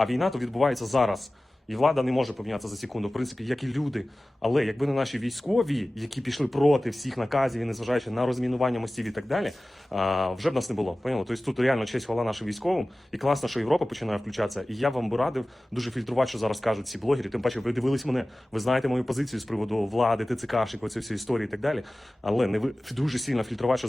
А війна то відбувається зараз. І влада не може помінятися за секунду, в принципі, як і люди. Але якби не наші військові, які пішли проти всіх наказів, і незважаючи на розмінування мостів і так далі, а, вже б нас не було. Поняли? Тобто тут реально честь хвала нашим військовим. І класно, що Європа починає включатися. І я вам би радив дуже фільтрувати, що зараз кажуть ці блогери. Тим паче, ви дивились мене, ви знаєте мою позицію з приводу влади, ТЦКшник, оці всі історії і так далі. Але не ви дуже сильно фільтрувати, що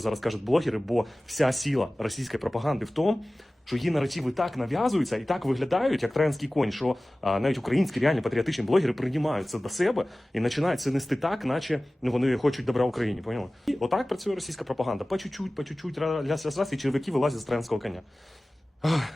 зараз кажуть блогери, бо вся сила російської пропаганди в тому, що її наративи так нав'язуються і так виглядають, як троянський конь, що а, навіть українські реальні патріотичні блогери приймають це до себе і починають це нести так, наче ну, вони хочуть добра Україні. Поняли? І отак працює російська пропаганда. По чуть-чуть, по чуть-чуть, раз, раз, і черв'яки вилазять з троянського коня.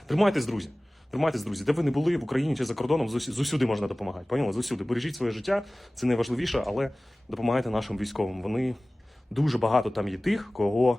Тримайтесь, друзі. Тримайтесь, друзі, де ви не були в Україні чи за кордоном, зусюди можна допомагати. Поняли? Зусюди. Бережіть своє життя, це найважливіше, але допомагайте нашим військовим. Вони дуже багато там є тих, кого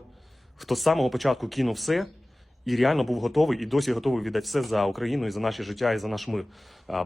хто з самого початку кинув все і реально був готовий і досі готовий віддати все за Україну і за наше життя, і за наш мир.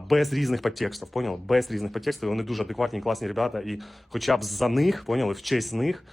Без різних підтекстів, поняли? Без різних підтекстів. Вони дуже адекватні, класні ребята. І хоча б за них, поняли, в честь них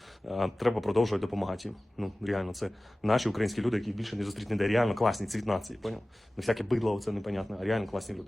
треба продовжувати допомагати їм. Ну, реально, це наші українські люди, які більше не зустріти ніде. Реально класні цвіт нації, поняли? Не всяке бидло, це непонятно, а реально класні люди.